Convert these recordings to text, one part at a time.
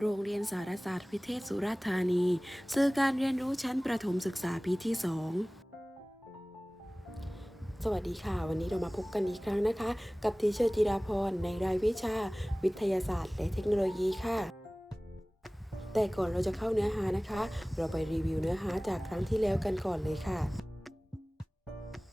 โรงเรียนสารศาสตร์วิเทศสุราษฎร์ธานี สื่อการเรียนรู้ชั้นประถมศึกษาปีที่ 2 สวัสดีค่ะ วันนี้เรามาพบกันอีกครั้งนะคะ กับทีเชอร์จิราพรในรายวิชา วิทยาศาสตร์และเทคโนโลยีค่ะ แต่ก่อนเราจะเข้าเนื้อหานะคะ เราไปรีวิวเนื้อหาจากครั้งที่แล้วกันก่อนเลยค่ะ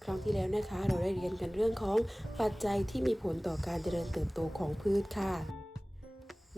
ครั้งที่แล้วนะคะ เราได้เรียนกันเรื่องของปัจจัยที่มีผลต่อการเจริญเติบโตของพืชค่ะ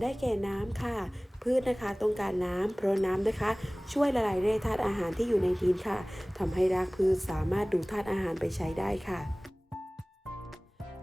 ได้แก่น้ำค่ะ พืชนะคะต้องการน้ำเพราะน้ำนะคะ ช่วยละลายแร่ธาตุอาหารที่อยู่ในดินค่ะทำให้รากพืชสามารถดูดธาตุอาหารไปใช้ได้ค่ะ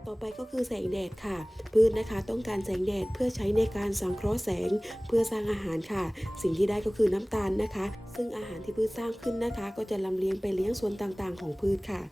ต่อไปก็คือแสงแดดค่ะ พืชนะคะต้องการแสงแดดเพื่อใช้ในการสังเคราะห์แสงเพื่อสร้างอาหารค่ะ สิ่งที่ได้ก็คือน้ำตาลนะคะ ซึ่งอาหารที่พืชสร้างขึ้นนะคะ ก็จะลำเลียงไปเลี้ยงส่วนต่างๆ ของพืชค่ะ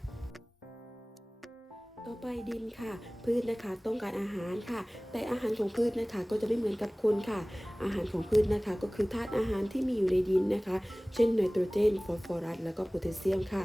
ต่อไปดินค่ะ พืชนะคะต้องการอาหารค่ะ แต่อาหารของพืชนะคะก็จะไม่เหมือนกับคนค่ะ อาหารของพืชนะคะก็คือธาตุอาหารที่มีอยู่ในดินนะคะ เช่นไนโตรเจนฟอสฟอรัส แล้วก็โพแทสเซียมค่ะ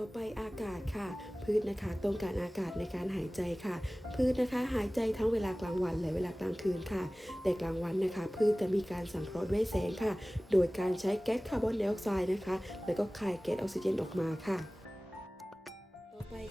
ต่อไปอากาศค่ะ พืชนะคะต้องการอากาศในการหายใจค่ะ พืชนะคะหายใจทั้งเวลากลางวันและเวลากลางคืนค่ะ แต่กลางวันนะคะ พืชจะมีการสังเคราะห์ด้วยแสงค่ะ โดยการใช้แก๊สคาร์บอนไดออกไซด์นะคะ แล้วก็คายแก๊สออกซิเจนออกมาค่ะ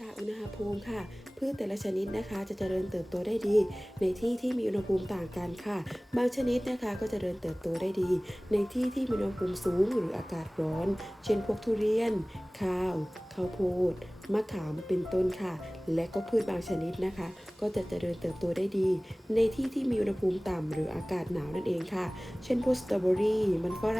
ค่ะ อุณหภูมิค่ะ พืชแต่ละชนิดนะคะจะเจริญเติบโตได้ดี ในที่ที่มีอุณหภูมิต่างกันค่ะ บางชนิดนะคะก็จเจริญเติบโตได้ดี ในที่ที่มีอุณหภูมิสูงหรืออากาศร้อน เช่นพวกทุเรียน ข้าวข้าวโพดมะขามเป็นต้นค่ะ และก็พืชบางชนิดนะคะ ก็จะเจริญเติบโตได้ดี ในที่ที่มีอุณหภูมิต่ำหรืออากาศหนาวนั่นเองค่ะ เช่นพวกสตรอเบอรี่มันฝ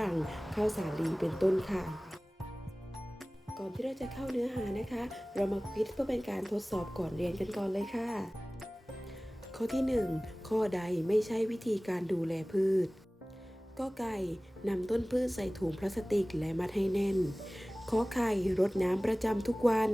รั่งข้าวสาลีเป็นต้นค่ะ ก่อนที่เราจะเข้าเนื้อหานะคะ เรามาคิดเพื่อเป็นการทดสอบก่อนเรียนกันก่อนเลยค่ะ ข้อที่ 1 ข้อใดไม่ใช่วิธีการดูแลพืช ก็ไก่นำต้นพืชใส่ถุงพลาสติกและมัดให้แน่น ขอไข่รดน้ำประจำทุกวัน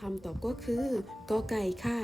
คำตอบก็คือกอไก่ค่ะ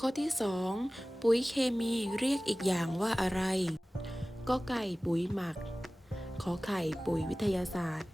ข้อที่ 2 ปุ๋ยเคมีเรียกอีกอย่างว่าอะไร ก็ไก่ปุ๋ยหมัก ขอไข่ปุ๋ยวิทยาศาสตร์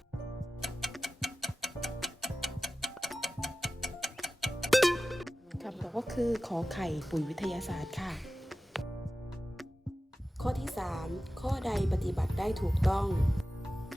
คำตอบก็คือขอไข่ปุ๋ยวิทยาศาสตร์ค่ะ ข้อที่ 3 ข้อใดปฏิบัติได้ถูกต้อง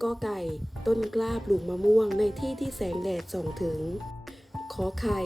ก็ไก่ต้นกล้าปลูกมะม่วงในที่ที่แสงแดดส่องถึง ขอไข่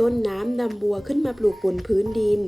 ต้นน้ำนำบัวขึ้นมาปลูกบนพื้นดิน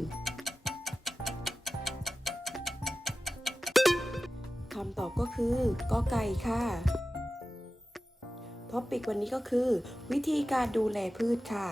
ำตอบก็คือกอไก่ค่ะท็อปิกวันนี้ก็คือ วิธีการดูแลพืชค่ะ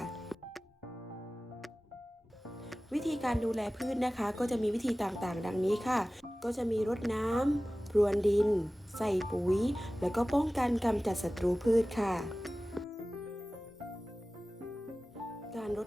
วิธีการดูแลพืชนะคะ ก็จะมีวิธีต่างๆ ดังนี้ค่ะ ก็จะมีรดน้ำพรวนดิน ใส่ปุ๋ย แล้วก็ป้องกันกำจัดศัตรูพืชค่ะ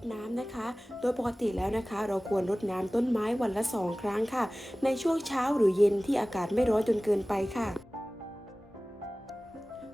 ดน้ำนะคะ โดยปกติแล้วนะคะ เราควรรดน้ำต้นไม้วันละสองครั้งค่ะ ในช่วงเช้าหรือเย็นที่อากาศไม่ร้อนจนเกินไปค่ะ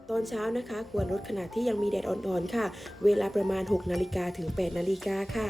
ตอนเช้านะคะ ควรรดขณะที่ยังมีแดดอ่อนๆค่ะ เวลาประมาณ 6 นาฬิกาถึง 8 นาฬิกาค่ะ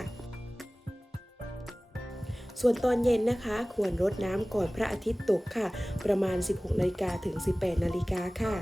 ส่วนตอนเย็นนะคะ ควรรดน้ำก่อนพระอาทิตย์ตกค่ะ ประมาณ 16 นาฬิกาถึง 18 นาฬิกาค่ะ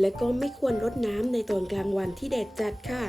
และก็ไม่ควรรดน้ำในตอนกลางวันที่แดดจัดค่ะ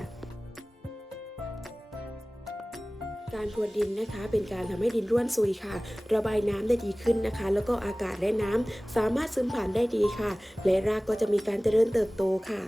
การพรวนดินนะคะ เป็นการทำให้ดินร่วนซุยค่ะ ระบายน้ำได้ดีขึ้นนะคะ แล้วก็อากาศและน้ำสามารถซึมผ่านได้ดีค่ะ และรากก็จะมีการเจริญเติบโตค่ะ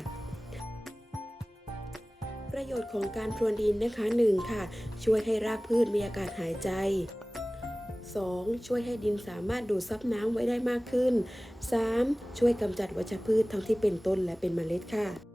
ประโยชน์ของการพรวนดินนะคะ 1. ค่ะ ช่วยให้รากพืชมีอากาศหายใจ 2. ช่วยให้ดินสามารถดูดซับน้ำไว้ได้มากขึ้น 3. ช่วยกำจัดวัชพืชทั้งที่เป็นต้นและเป็นเมล็ดค่ะ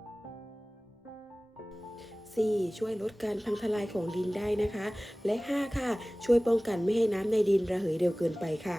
4. ช่วยลดการพังทลายของดินได้นะคะ และ 5 ค่ะ ช่วยป้องกันไม่ให้น้ำในดินระเหยเร็วเกินไปค่ะ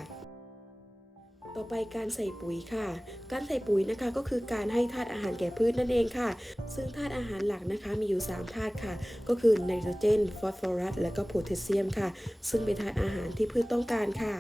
ต่อไปการใส่ปุ๋ยค่ะ การใส่ปุ๋ยนะคะก็คือการให้ธาตุอาหารแก่พืชนั่นเองค่ะ ซึ่งธาตุอาหารหลักนะคะมีอยู่ 3 ธาตุค่ะ ก็คือไนโตรเจน ฟอสฟอรัส และก็โพแทสเซียมค่ะ ซึ่งเป็นธาตุอาหารที่พืชต้องการค่ะ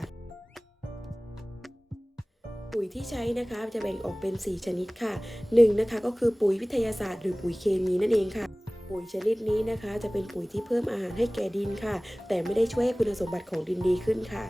ปุ๋ยที่ใช้นะคะจะแบ่งออกเป็น 4 ชนิดค่ะ 1. นะคะก็คือปุ๋ยวิทยาศาสตร์หรือปุ๋ยเคมีนั่นเองค่ะ ปุ๋ยชนิดนี้นะคะ จะเป็นปุ๋ยที่เพิ่มอาหารให้แก่ดินค่ะ แต่ไม่ได้ช่วยให้คุณสมบัติของดินดีขึ้นค่ะ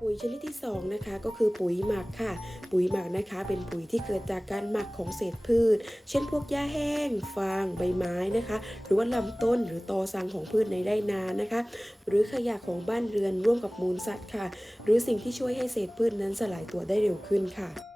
ปุ๋ยชนิดที่สองนะคะก็คือปุ๋ยหมักค่ะ ปุ๋ยหมักนะคะ เป็นปุ๋ยที่เกิดจากการหมักของเศษพืช เช่นพวกหญ้าแห้ง ฟางใบไม้นะคะ หรือว่าลำต้นหรือตอสังของพืชในไร่นานะคะ หรือขยะของบ้านเรือนร่วมกับมูลสัตว์ค่ะ หรือสิ่งที่ช่วยให้เศษพืชนั้นสลายตัวได้เร็วขึ้นค่ะ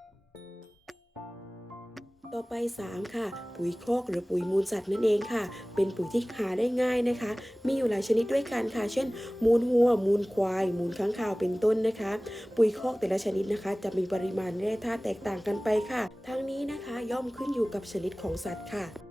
ต่อไป 3 ค่ะ ปุ๋ยโคกหรือปุ๋ยมูลสัตว์นั่นเองค่ะ เป็นปุ๋ยที่หาได้ง่ายนะคะ มีอยู่หลายชนิดด้วยกันค่ะ เช่น มูลหัว มูลควาย มูลค้างคาวเป็นต้นนะคะ ปุ๋ยโคกแต่ละชนิดนะคะ จะมีปริมาณแร่ธาตุแตกต่างกันไปค่ะ ทั้งนี้นะคะย่อมขึ้นอยู่กับชนิดของสัตว์ค่ะ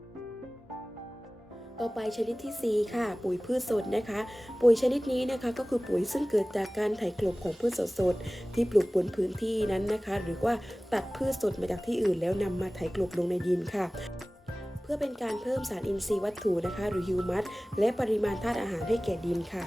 ต่อไปชนิดที่ 4 ค่ะ ปุ๋ยพืชสดนะคะ ปุ๋ยชนิดนี้นะคะก็คือปุ๋ยซึ่งเกิดจากการไถกลบของพืชสดๆที่ปลูกบนพื้นที่นั้นนะคะ หรือว่าตัดพืชสดมาจากที่อื่น แล้วนำมาไถกลบลงในดินค่ะเพื่อเป็นการเพิ่มสารอินทรีย์วัตถุนะคะ หรือฮิวมัสและปริมาณธาตุอาหารให้แก่ดินค่ะ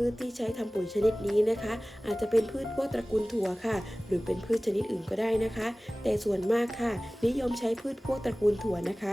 พืชที่ใช้ทำปุ๋ยชนิดนี้นะคะ อาจจะเป็นพืชพวกตระกูลถั่วค่ะ หรือเป็นพืชชนิดอื่นก็ได้นะคะ แต่ส่วนมากค่ะ นิยมใช้พืชพวกตระกูลถั่วนะคะ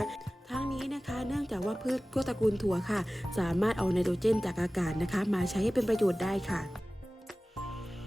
ทั้งนี้นะคะเนื่องจากว่าพืชพวกตระกูลถั่วค่ะ สามารถเอาไนโตรเจนจากอากาศนะคะ มาใช้ให้เป็นประโยชน์ได้ค่ะ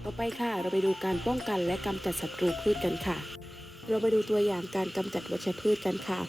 ต่อไปค่ะเราไปดูการป้องกันและกำจัดศัตรูพืชกันค่ะ เราไปดูตัวอย่างการกำจัดวัชพืชกันค่ะ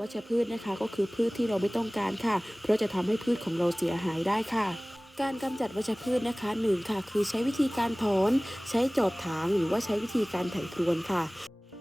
วัชพืชนะคะก็คือพืชที่เราไม่ต้องการค่ะ เพราะจะทำให้พืชของเราเสียหายได้ค่ะ การกำจัดวัชพืชนะคะหนึ่งค่ะคือใช้วิธีการถอน ใช้จอบถางหรือว่าใช้วิธีการไถพรวนค่ะ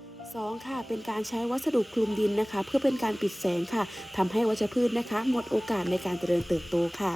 2. ค่ะเป็นการใช้วัสดุคลุมดินนะคะ เพื่อเป็นการปิดแสงค่ะทำให้วัชพืชนะคะ หมดโอกาสในการเจริญเติบโตค่ะ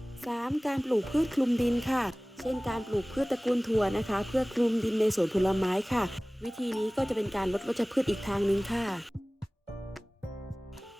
3. การปลูกพืชคลุมดินค่ะ เช่นการปลูกพืชตระกูลถั่วนะคะ เพื่อคลุมดินในสวนผลไม้ค่ะ วิธีนี้ก็จะเป็นการลดวัชพืชอีกทางหนึ่งค่ะ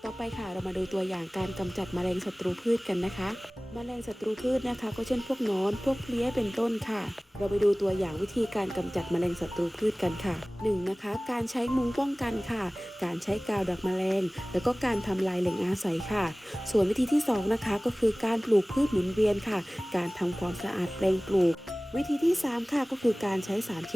ต่อไปค่ะเรามาดูตัวอย่างการกำจัดแมลงศัตรูพืชกันนะคะแมลงศัตรูพืชนะคะ ก็เช่นพวกนอน พวกเพลี้ยเป็นต้นค่ะ เราไปดูตัวอย่างวิธีการกำจัดแมลงศัตรูพืชกันค่ะ 1. นะคะ การใช้มุ้งป้องกันค่ะ การใช้กาวดักแมลง แล้วก็การทำลายแหล่งอาศัยค่ะ ส่วนวิธีที่ 2 นะคะ ก็คือการปลูกพืชหมุนเวียนค่ะ การทำความสะอาดแปลงปลูก วิธีที่ 3 ค่ะก็คือการใช้สารเค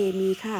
มีค่ะ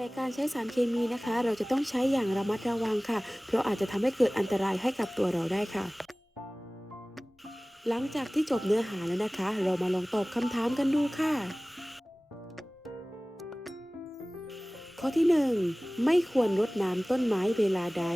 แต่การใช้สารเคมีนะคะ เราจะต้องใช้อย่างระมัดระวังค่ะ เพราะอาจจะทำให้เกิดอันตรายให้กับตัวเราได้ค่ะ หลังจากที่จบเนื้อหาแล้วนะคะ เรามาลองตอบคำถามกันดูค่ะ ข้อที่ 1 ไม่ควรรดน้ำต้นไม้เวลาใด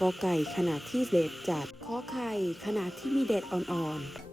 กอไก่ขณะที่แดดจัด ข้อไข่ขณะที่มีแดดอ่อนๆ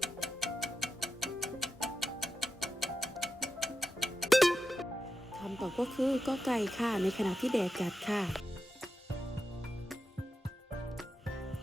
ก็คือกอไก่ค่ะ ในขณะที่แดดจัดค่ะ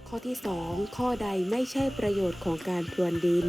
ข้อที่ 2 ข้อใดไม่ใช่ประโยชน์ของการพรวนดิน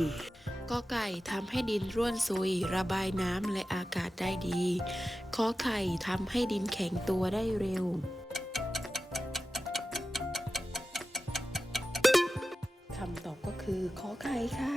กอไก่ทำให้ดินร่วนซุย ระบายน้ำและอากาศได้ดีขอไข่ทำให้ดินแข็งตัวได้เร็ว คำตอบก็คือขอไข่ค่ะ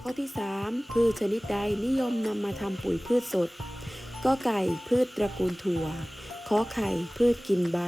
ข้อที่ 3 พืชชนิดใดนิยมนำมาทำปุ๋ยพืชสด ก็ไก่พืชตระกูลถั่วขอไข่พืชกินใบ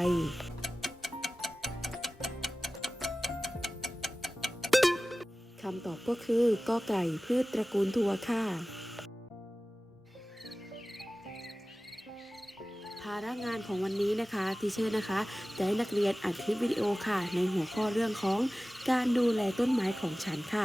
คำตอบก็คือกอไก่พืชตระกูลถั่วค่ะ ภาระงานของวันนี้นะคะทีเชอร์นะคะจะให้นักเรียนอัดคลิปวิดีโอค่ะ ในหัวข้อเรื่องของการดูแลต้นไม้ของฉันค่ะ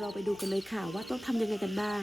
เราไปดูกันเลยค่ะว่าต้องทำยังไงกันบ้าง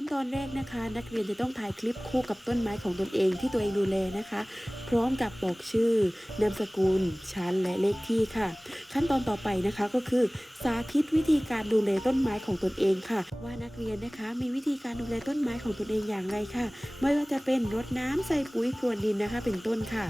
ขั้นตอนแรกนะคะ นักเรียนจะต้องถ่ายคลิปคู่กับต้นไม้ของตนเองที่ตัวเองดูแลนะคะ พร้อมกับบอกชื่อนามสกุลชั้นและเลขที่ค่ะ ขั้นตอนต่อไปนะคะก็คือ สาธิตวิธีการดูแลต้นไม้ของตนเองค่ะ ว่านักเรียนนะคะมีวิธีการดูแลต้นไม้ของตนเองอย่างไรค่ะ ไม่ว่าจะเป็นรดน้ำใส่ปุ๋ยพรวนดินนะคะ เป็นต้นค่ะ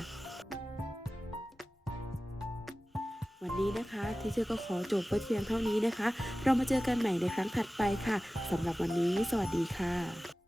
นี้นะคะที่เชอร์ก็ขอจบไว้เพียงเท่านี้นะคะ เรามาเจอกันใหม่ในครั้งถัดไปค่ะสำหรับวันนี้ สวัสดีค่ะ